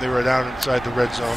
They were down inside the red zone.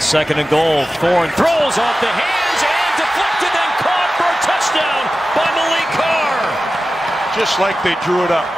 Second and goal. Thorne throws off the hands and deflected and caught for a touchdown by Maliq Carr. Just like they drew it up.